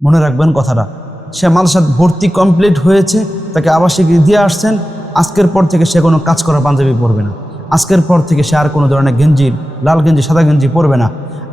মনে রাখবেন কথাটা। সে মালসাদ ভর্তি কমপ্লিট হয়েছে, তাকে আবাসিক দিয়ে আসছেন, আজকের পর থেকে সে কোনো কাজ করা পাঞ্জাবি পরবে না। আজকের পর থেকে সে আর কোনো ধরনের গেঞ্জি, লাল গেঞ্জি, সাদা গেঞ্জি পরবে না।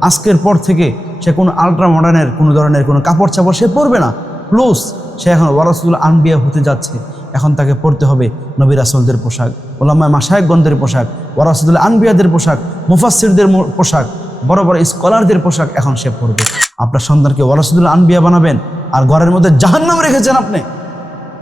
আজকের পর থেকে সে কোনো আলট্রা মডার্নের কোনো ধরনের কোনো কাপড় চাপড় সে পরবে না। প্লুস সে এখন ওয়ারসুল আনবিয়া হতে যাচ্ছে। এখন তাকে পড়তে হবে নবী রাসুলদের পোশাক ওলামা মাসায়কগণদের পোশাক, ওয়ারাসুল আনবিয়াদের পোশাক মুফাসিরদের পোশাক, বড় বড় স্কলারদের পোশাক এখন সে পরবে। আপনার সন্তানকে ওয়ারাসুদুল আনবিয়া বানাবেন আর ঘরের মধ্যে জাহান্নাম রেখেছেন আপনি।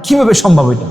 কীভাবে সম্ভব এটা?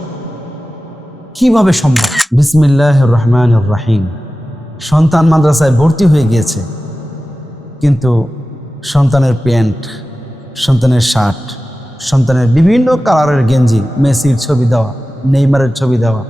কীভাবে সম্ভব? বিসমিল্লাহ রহমান রাহিম সন্তান মাদ্রাসায় ভর্তি হয়ে গিয়েছে, কিন্তু সন্তানের প্যান্ট, সন্তানের শার্ট, সন্তানের বিভিন্ন কালারের গেঞ্জি, মেসির ছবি দেওয়া, নেইমারের ছবি দেওয়া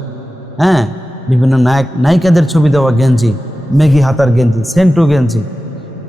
হ্যাঁ বিভিন্ন নায়ক নায়িকাদের ছবি দেওয়া গেঞ্জি মেঘি হাতার গেঞ্জি, সেন্টু গেঞ্জি,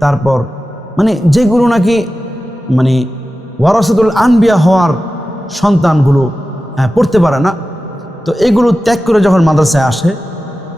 তারপর মানে যেগুলো নাকি মানে ওয়ারাসাতুল আনবিয়া হওয়ার সন্তানগুলো হ্যাঁ, পড়তে পারে না। তো এগুলো ত্যাগ করে যখন মাদ্রাসায় আসে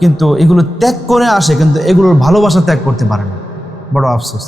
কিন্তু এগুলো ত্যাগ করে আসে কিন্তু এগুলোর ভালোবাসা ত্যাগ করতে পারে না। বড় আফসোস।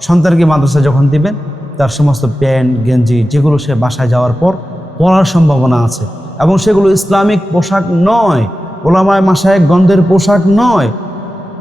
সন্তানকে মাদ্রাসায় যখন দিবেন তার সমস্ত প্যান্ট গেঞ্জি যেগুলো সে বাসায় যাওয়ার পর পরার সম্ভাবনা আছে। এবং সেগুলো ইসলামিক পোশাক নয় ওলামায় মাসায় গন্ধের পোশাক নয়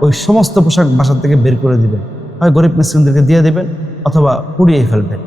ওই সমস্ত পোশাক বাসা থেকে বের করে দিবেন। হয় গরিব মিসকিনদেরকে দিয়ে দেবেন অথবা পুড়িয়ে ফেলবেন।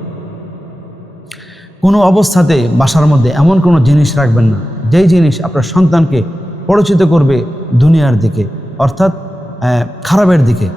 কোনো অবস্থাতে বাসার মধ্যে এমন কোনো জিনিস রাখবেন না, যেই জিনিস আপনার সন্তানকে পরিচিত করবে দুনিয়ার দিকে, অর্থাৎ খারাপের দিকে।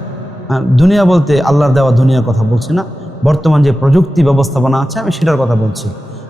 দুনিয়া বলতে আল্লাহর দেওয়া দুনিয়ার কথা বলছি না, বর্তমান যে প্রযুক্তি ব্যবস্থাপনা আছে আমি সেটার কথা বলছি।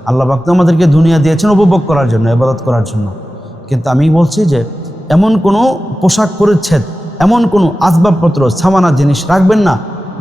আল্লাহ বাক্ত আমাদেরকে দুনিয়া দিয়েছেন উপভোগ করার জন্য এবাদত করার জন্য। কিন্তু আমি বলছি যে, এমন কোনো পোশাক পরিচ্ছেদ, এমন কোনো আসবাবপত্র, সামানা জিনিস রাখবেন না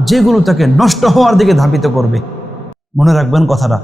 যেগুলো তাকে নষ্ট হওয়ার দিকে ধাবিত করবে। মনে রাখবেন কথাটা,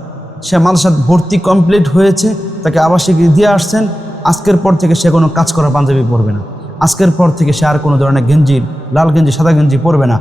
সে মালসাদ ভর্তি কমপ্লিট হয়েছে, তাকে আবাসিক দিয়ে আসছেন, আজকের পর থেকে সে কোনো কাজ করা পাঞ্জাবি পরবে না। আজকের পর থেকে সে আর কোনো ধরনের গেঞ্জি, লাল গেঞ্জি, সাদা গেঞ্জি পরবে না।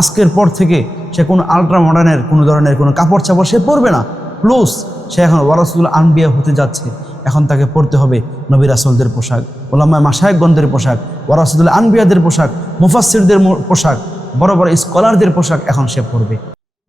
আজকের পর থেকে সে কোনো আলট্রা মডার্নের কোনো ধরনের কোনো কাপড় চাপড় সে পরবে না। প্লুস সে এখন ওয়ারাসুল আনবিয়া হতে যাচ্ছে। এখন তাকে পড়তে হবে নবী রাসুলদের পোশাক ওলামা মাসায়কগণদের পোশাক, ওয়ারাসুল আনবিয়াদের পোশাক মুফাসিরদের পোশাক। বড় বড় স্কলারদের পোশাক এখন সে পরবে।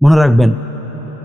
মনে রাখবেন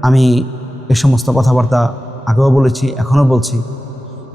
আমি এ সমস্ত কথাবার্তা আগেও বলেছি এখনও বলছি।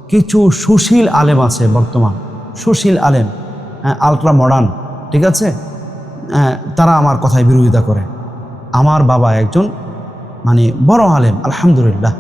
কিছু সুশীল আলেম আছে বর্তমান সুশীল আলেম আলট্রা মডার্ন ঠিক আছে? আহ, তারা আমার কথায় বিরোধিতা করে। আমার বাবা একজন মানে বড় আলেম আলহামদুলিল্লাহ।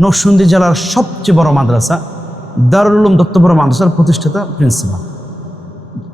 নরসিংদী জেলার সবচেয়ে বড় মাদ্রাসা দারুল উলুম দত্তপুর মাদ্রাসার প্রতিষ্ঠাতা প্রিন্সিপাল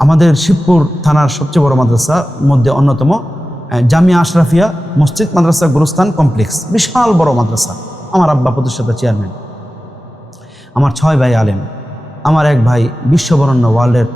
আমাদের শিবপুর থানার সবচেয়ে বড় মাদ্রাসার মধ্যে অন্যতম জামিয়া আশরাফিয়া মসজিদ মাদ্রাসা গুরুস্থান কমপ্লেক্স। বিশাল বড় মাদ্রাসা। আমার আব্বা প্রতিষ্ঠাতা চেয়ারম্যান। আমার ছয় ভাই আলেম। আমার এক ভাই বিশ্ববরণ্য ওয়ার্ল্ডের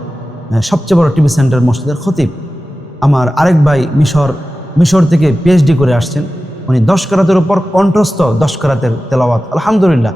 সবচেয়ে বড় টিভি সেন্টার মসজিদের খতিব। আমার আরেক ভাই মিশর মিশর থেকে পিএইচডি করে আসছেন। উনি দশ করাতের উপর কণ্ঠস্থ দশ করাতের তেলাওয়াত। আলহামদুলিল্লাহ।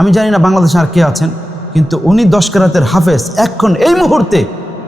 আমি জানি না বাংলাদেশে আর কে আছেন, কিন্তু উনি দশ করাতের হাফেজ। এখন এই মুহূর্তে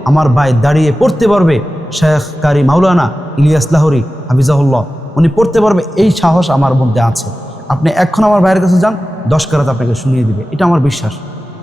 আমার ভাই দাঁড়িয়ে পড়তে পারবে, শেখ কারি মাওলানা ইলিয়াস লাহরি, হাফিজাহুল্লাহ। উনি পড়তে পারবে, এই সাহস আমার মধ্যে আছে। আপনি এখন আমার ভাইয়ের কাছে যান, দশ করাত আপনাকে শুনিয়ে দিবে। এটা আমার বিশ্বাস।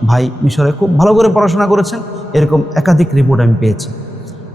ভাই মিশরে খুব ভালো করে পড়াশোনা করেছেন, এরকম একাধিক রিপোর্ট আমি পেয়েছি।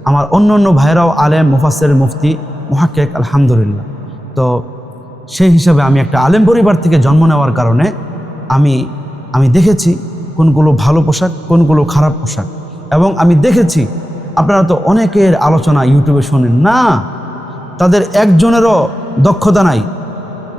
আমার অন্য অন্য ভাইরাও আলেম মুফাসের মুফতি, মহাক্কেক, আলহামদুলিল্লাহ। তো সেই হিসাবে আমি একটা আলেম পরিবার থেকে জন্ম নেওয়ার কারণে আমি আমি দেখেছি কোনগুলো ভালো পোশাক, কোনগুলো খারাপ পোশাক। এবং আমি দেখেছি আপনারা তো অনেকের আলোচনা ইউটিউবে শোনেন। না তাদের একজনেরও দক্ষতা নাই।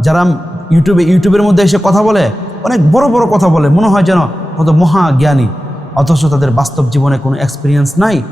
যারা ইউটিউবে ইউটিউবের মধ্যে এসে কথা বলে অনেক বড় বড় কথা বলে মনে হয় যেন কত মহা জ্ঞানী অথচ তাদের বাস্তব জীবনে কোনো এক্সপিরিয়েন্স নাই।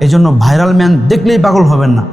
এই জন্য ভাইরাল ম্যান দেখলেই পাগল হবেন না।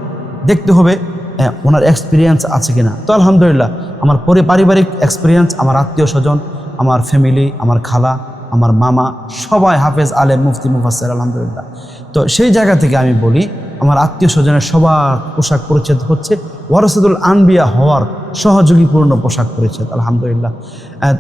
দেখতে হবে হ্যাঁ, ওনার এক্সপিরিয়েন্স আছে কিনা। তো আলহামদুলিল্লাহ আমার পরে পারিবারিক এক্সপিরিয়েন্স আমার আত্মীয় স্বজন আমার ফ্যামিলি আমার খালা আমার মামা সবাই হাফেজ, আলেম, মুফতি মুফাসের আলহামদুলিল্লাহ। তো সেই জায়গা থেকে আমি বলি, আমার আত্মীয় স্বজনের সবার পোশাক পরিচ্ছেদ হচ্ছে ওয়ারসাদুল আনবিয়া হওয়ার সহযোগীপূর্ণ পোশাক পরিচ্ছেদ, আলহামদুলিল্লাহ।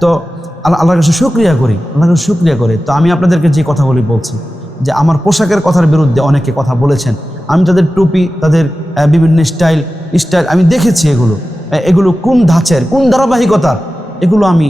তো আল্লাহ আল্লাহর কাছে শুক্রিয়া করি, আল্লাহর কাছে শুক্রিয়া করি। তো আমি আপনাদেরকে যে কথাগুলি বলছি, যে আমার পোশাকের কথার বিরুদ্ধে অনেকে কথা বলেছেন, আমি তাদের টুপি, তাদের বিভিন্ন স্টাইল স্টাইল আমি দেখেছি এগুলো। এগুলো কোন ধাঁচের, কোন ধারাবাহিকতার, এগুলো আমি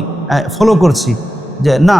ফলো করছি, যে না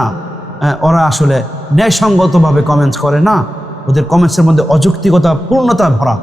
ওরা আসলে ন্যায়সঙ্গতভাবে কমেন্টস করে না। ওদের কমেন্টসের মধ্যে অযৌক্তিকতা, পূর্ণতা ভরা।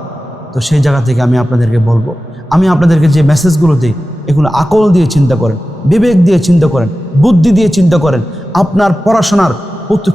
তো সেই জায়গা থেকে আমি আপনাদেরকে বলব, আমি আপনাদেরকে যে মেসেজগুলো দিই, এগুলো আকল দিয়ে চিন্তা করেন, বিবেক দিয়ে চিন্তা করেন, বুদ্ধি দিয়ে চিন্তা করেন, আপনার পড়াশোনার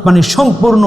মানে সম্পূর্ণ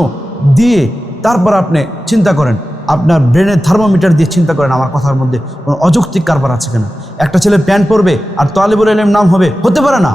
দিয়ে তারপর আপনি চিন্তা করেন, আপনার ব্রেনের থার্মোমিটার দিয়ে চিন্তা করেন, আমার কথার মধ্যে কোনো অযৌক্তিক কারবার আছে কিনা। একটা ছেলে প্যান্ট পরবে আর তালিবুল আলম নাম হবে, হতে পারে না।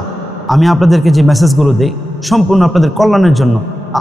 আমি আপনাদেরকে যে মেসেজগুলো দিই সম্পূর্ণ আপনাদের কল্যাণের জন্য।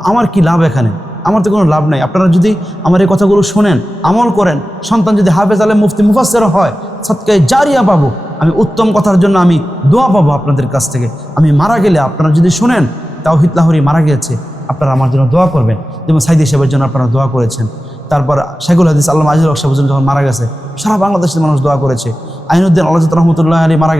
আমার কি লাভ এখানে? আমার তো কোনো লাভ নাই। আপনারা যদি আমার এই কথাগুলো শোনেন, আমল করেন, সন্তান যদি হাফেজ আলম মুফতি মুফাসের হয় সৎকায় জারিয়া পাবো। আমি উত্তম কথার জন্য আমি দোয়া পাবো আপনাদের কাছ থেকে। আমি মারা গেলে আপনারা যদি শোনেন তাও হিতলাহরি মারা গিয়েছে, আপনারা আমার জন্য দোয়া করবেন। যেমন সাইদি সাহেবের জন্য আপনারা দোয়া করেছেন। তারপর শেখুল হাদিস আল্লাহ আজিজুল হক সাহেব যখন মারা গেছে, সারা বাংলাদেশের মানুষ দোয়া করেছে। আইনুদ্দিন আল্লাহ রহমতুল্লাহ আলী মারা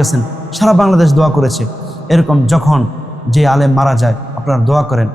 গেছেন, সারা বাংলাদেশ দোয়া করেছে। এরকম যখন যে আলেম মারা যায়, আপনারা দোয়া করেন।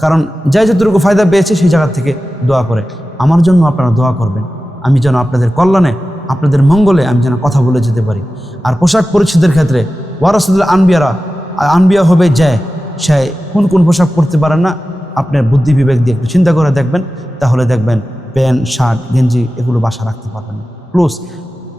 কারণ যাই যতটুকু ফায়দা পেয়েছে সেই জায়গা থেকে দোয়া করে। আমার জন্য আপনারা দোয়া করবেন। আমি যেন আপনাদের কল্যাণে, আপনাদের মঙ্গলে আমি যেন কথা বলে যেতে পারি। আর পোশাক পরিচ্ছদের ক্ষেত্রে ওয়ারাসুদুল আনবিয়ারা আনবিয়া হবে যায় সে কোন কোন পোশাক পরতে পারেন না। আপনার বুদ্ধি বিবেক দিয়ে একটু চিন্তা করে দেখবেন। তাহলে দেখবেন প্যান্ট, শার্ট, গেঞ্জি এগুলো বাসা রাখতে পারবেন প্লাস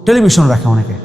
টেলিভিশন রাখে অনেকে।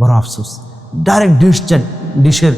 বড় আফসোস। ডাইরেক্ট ডিশ ডিশের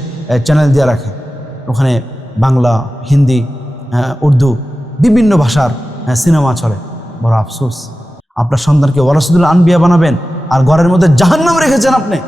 চ্যানেল দিয়ে রাখে। ওখানে বাংলা, হিন্দি উর্দু বিভিন্ন ভাষার সিনেমা চলে। বড় আফসোস। আপনার সন্তানকে ওয়ারাসুদুল আনবিয়া বানাবেন আর ঘরের মধ্যে জাহান্নাম রেখেছেন আপনি,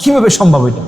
কীভাবে সম্ভব এটা?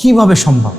কীভাবে সম্ভব?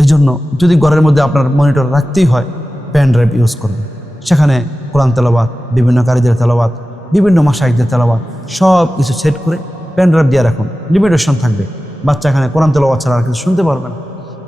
এই জন্য যদি ঘরের মধ্যে আপনার মনিটর রাখতেই হয় পেন ড্রাইভ ইউজ করবেন। সেখানে কোরআন তেলাবাত বিভিন্ন কারীদের তেলাবাত বিভিন্ন মাসাইকদের তেলাবাত সব কিছু সেট করে পেন ড্রাইভ দিয়ে রাখুন। লিমিটেশন থাকবে। বাচ্চা এখানে কোরআন তেলাবাত ছাড়া আর কিছু শুনতে পারবে না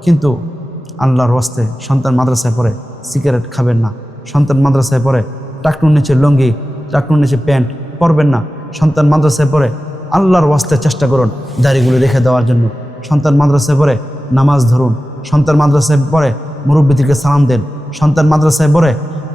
কিন্তু আল্লাহর ওয়াস্তে সন্তান মাদ্রাসায় পড়ে সিগারেট খাবেন না। সন্তান মাদ্রাসায় পড়ে টাকনুর নিচে লুঙ্গি, টাকনুর নিচে প্যান্ট পরবেন না। সন্তান মাদ্রাসায় পড়ে আল্লাহর ওয়াস্তে চেষ্টা করুন দাড়িগুলো রেখে দেওয়ার জন্য। সন্তান মাদ্রাসায় পড়ে নামাজ ধরুন। সন্তান মাদ্রাসায় পড়ে মুরব্বীদেরকে সালাম দেন। সন্তান মাদ্রাসায় পড়ে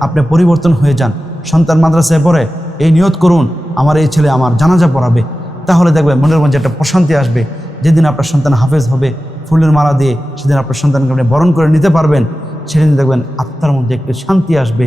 আপনি পরিবর্তন হয়ে যান। সন্তান মাদ্রাসায় পড়ে এই নিয়ত করুন, আমার এই ছেলে আমার জানাজা পড়াবে। তাহলে দেখবে মনের মধ্যে একটা প্রশান্তি আসবে। যেদিন আপনার সন্তান হাফেজ হবে, ফুলের মালা দিয়ে সেদিন আপনার সন্তানকে আপনি বরণ করে নিতে পারবেন। সেদিন দেখবেন আত্মার মধ্যে একটু শান্তি আসবে।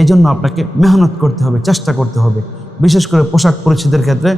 এই জন্য আপনাকে মেহনত করতে হবে, চেষ্টা করতে হবে। বিশেষ করে পোশাক পরিচ্ছদের ক্ষেত্রে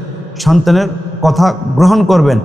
সন্তানের কথা গ্রহণ করবেন।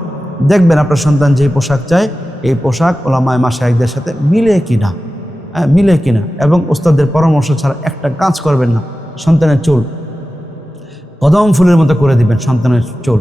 দেখবেন আপনার সন্তান যে পোশাক চায়, এই পোশাক ওলামায় মাসে একদের সাথে মিলে কিনা। হ্যাঁ মিলে কিনা। এবং ওস্তাদের পরামর্শ ছাড়া একটা কাজ করবেন না, সন্তানের চুল। কদম ফুলের মতো করে দিবেন সন্তানের চুল।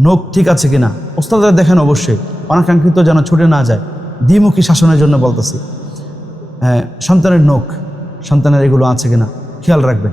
নখ ঠিক আছে কিনা? ওস্তাদরা দেখেন অবশ্যই অনাকাঙ্ক্ষিত যেন ছুটে না যায়। দ্বিমুখী শাসনের জন্য বলতেছি। হ্যাঁ, সন্তানের নখ সন্তানের এগুলো আছে কিনা? খেয়াল রাখবেন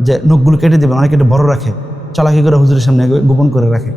যে নখগুলো কেটে দেবেন অনেকে বড় রাখে। চালাকি করে হুজুরের সামনে গোপন করে রাখে।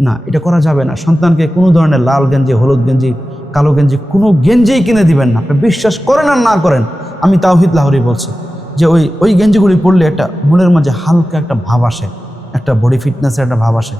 না এটা করা যাবে না। সন্তানকে কোনো ধরনের লাল গেঞ্জি হলুদ গেঞ্জি কালো গেঞ্জি কোনো গেঞ্জেই কিনে দিবেন না। আপনি বিশ্বাস করেন আর না করেন আমি তাওহিদ লাহরি বলছি যে ওই ওই গেঞ্জিগুলি পরলে একটা মনের মাঝে হালকা একটা ভাব আসে একটা বডি ফিটনেসের একটা ভাব আসে।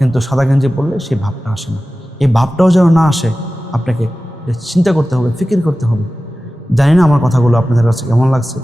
কিন্তু সাদা গেঞ্জি পরলে সেই ভাবটা আসে না। এই ভাবটাও যেন না আসে, আপনাকে চিন্তা করতে হবে, ফিকির করতে হবে। জানি না আমার কথাগুলো আপনাদের কাছে কেমন লাগছে।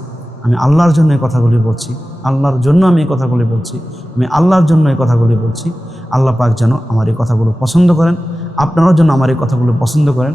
আমি আল্লাহর জন্য এই কথাগুলি বলছি, আল্লাহর জন্য আমি এই কথাগুলি বলছি, আমি আল্লাহর জন্য এই কথাগুলি বলছি। আল্লাহ পাক যেন আমার এই কথাগুলো পছন্দ করেন, আপনারাও যেন আমার এই কথাগুলো পছন্দ করেন।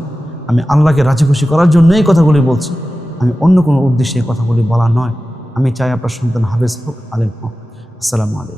আমি আল্লাহকে রাজি খুশি করার জন্যই এই কথাগুলি বলছি। আমি অন্য কোনো উদ্দেশ্যে এই কথাগুলি বলা নয়। আমি চাই আপনার সন্তান হাফেজ হোক, আলেম হোক। আসসালামু আলাইকুম।